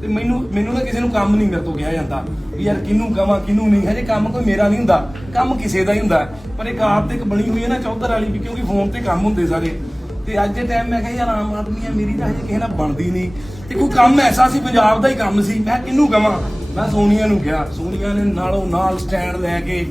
ਤੇ ਮੈਨੂੰ ਮੈਨੂੰ ਨਾ ਕਿਸੇ ਨੂੰ ਕੰਮ ਨਹੀਂ ਮੇਰੇ ਤੋਂ ਕਿਹਾ ਜਾਂਦਾ ਵੀ ਯਾਰ ਕਿਹਨੂੰ ਕਵਾਂ ਕਿਹਨੂੰ ਨਹੀਂ। ਹਜੇ ਕੰਮ ਕੋਈ ਮੇਰਾ ਨਹੀਂ ਹੁੰਦਾ, ਕੰਮ ਕਿਸੇ ਦਾ ਹੀ ਹੁੰਦਾ। ਪਰ ਇੱਕ ਆਦਤ ਇੱਕ ਬਣੀ ਹੋਈ ਹੈ ਨਾ ਚੌਧਰ ਵਾਲੀ ਵੀ, ਕਿਉਂਕਿ ਫੋਨ ਤੇ ਕੰਮ ਹੁੰਦੇ ਸਾਰੇ। ਤੇ ਅੱਜ ਦੇ ਟਾਈਮ ਮੈਂ ਕਿਹਾ ਯਾਰ ਆਮ ਆਦਮੀ ਆ ਮੇਰੀ ਤਾਂ ਹਜੇ ਕਿਸੇ ਨਾਲ ਬਣਦੀ ਨਹੀਂ। ਤੇ ਕੋਈ ਕੰਮ ਐਸਾ ਸੀ, ਪੰਜਾਬ ਦਾ ਹੀ ਕੰਮ ਸੀ। ਮੈਂ ਕਿਹਨੂੰ ਕਵਾਂ ਮੈਂ ਸੋਨੀਆ ਨੂੰ ਕਿਹਾ। ਸੋਨੀਆ ਨੇ ਨਾਲੋਂ ਨਾਲ ਸਟੈਂਡ ਲੈ ਕੇ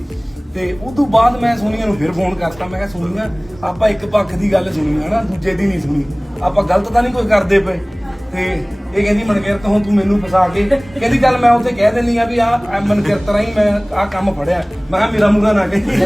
ਤੇ ਉਸ ਤੋਂ ਬਾਅਦ ਮੈਂ ਸੋਨੀਆ ਨੂੰ ਫਿਰ ਫੋਨ ਕਰਤਾ। ਮੈਂ ਕਿਹਾ, ਸੋਨੀਆ, ਆਪਾਂ ਇੱਕ ਪੱਖ ਦੀ ਗੱਲ ਸੁਣੀ ਹੈ ਦੂਜੇ ਦੀ ਨਹੀਂ ਸੁਣੀ। ਆਪਾਂ ਗਲਤ ਤਾਂ ਨਹੀਂ ਕੋਈ ਕਰਦੇ ਪਏ? ਤੇ ਇਹ ਕਹਿੰਦੀ, ਮਨਕਿਰਤ, ਹੁਣ ਤੂੰ ਮੈਨੂੰ ਫਸਾ ਕੇ ਕਹਿੰਦੀ, ਚੱਲ ਮੈਂ ਉੱਥੇ ਕਹਿ ਦਿੰਨੀ ਆ ਵੀ ਆ ਮਨਕਿਰਤ ਰਾਹੀਂ ਮੈਂ ਆ ਕੰਮ ਫੜਿਆ। ਮੈਂ ਕਿਹਾ, ਮੇਰਾ ਮੂੰਹ ਨਾ ਕਹੀ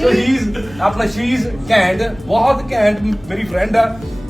ਸੋ ਹੀ ਆਪਣਾ ਸ਼ੀ ਇਜ਼ ਘੈਂਟ ਬਹੁਤ ਘੈਂਟ ਮੇਰੀ ਫਰੈਂਡ ਆ।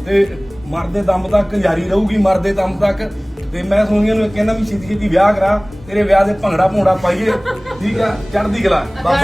ਤੇ ਮਰਦੇ ਦਮ ਤੱਕ ਜਾਰੀ ਰਹੂਗੀ ਮਰਦੇ ਦਮ ਤੱਕ। ਤੇ ਮੈਂ ਸੋਨੀਆ ਨੂੰ ਕਹਿੰਦਾ ਵੀ ਛੇਤੀ ਛੇਤੀ ਵਿਆਹ ਕਰਾ ਤੇਰੇ ਵਿਆਹ ਦੇ ਭੰਗੜਾ ਭੋੜਾ ਪਾਈਏ। ਠੀਕ ਆ? ਚੜ੍ਹਦੀ ਕਲਾ। ਬਾਬਾ।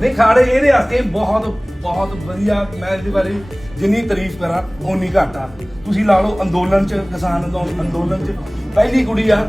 ਨਹੀਂ ਖਾੜੇ ਇਹਦੇ ਵਾਸਤੇ ਬਹੁਤ ਬਹੁਤ ਵਧੀਆ ਮੈਂ ਇਹਦੇ ਬਾਰੇ ਜਿੰਨੀ ਤਾਰੀਫ ਕਰਾਂ ਓਨੀ ਘੱਟ ਆ। ਤੁਸੀਂ ਲਾ ਲਓ ਅੰਦੋਲਨ ਚ ਕਿਸਾਨ ਅੰਦੋ- ਅੰਦੋਲਨ ਚ। ਪਹਿਲੀ ਕੁੜੀ ਆ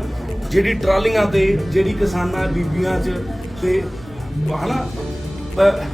ਜਿਹੜੀ ਟਰਾਲੀਆਂ ਤੇ ਜਿਹੜੀ ਕਿਸਾਨਾਂ ਬੀਬੀਆਂ ਚ ਤੇ ਹਨਾ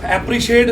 ਐਪਰੀਸ਼ੀਏਟ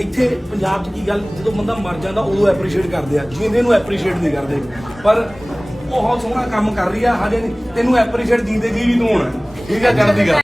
ਇੱਥੇ ਪੰਜਾਬ 'ਚ ਕੀ ਗੱਲ ਜਦੋਂ ਬੰਦਾ ਮਰ ਜਾਂਦਾ ਉਦੋਂ ਐਪਰੀਸ਼ੀਏਟ ਕਰਦੇ ਆ। ਜਿੰਦੇ ਨੂੰ ਐਪਰੀਸ਼ੀਏਟ ਨਹੀਂ ਕਰਦੇ। ਪਰ ਬਹੁਤ ਸੋਹਣਾ ਕੰਮ ਕਰ ਰਹੀ ਆ, ਹਜੇ ਤੈਨੂੰ ਐਪਰੀਸ਼ੀਏਟ ਜੀਂਦੇ ਜੀ ਵੀ ਤੂੰ ਹੋਣਾ। ਠੀਕ ਆ, ਚੜ੍ਹਦੀ ਗੱਲ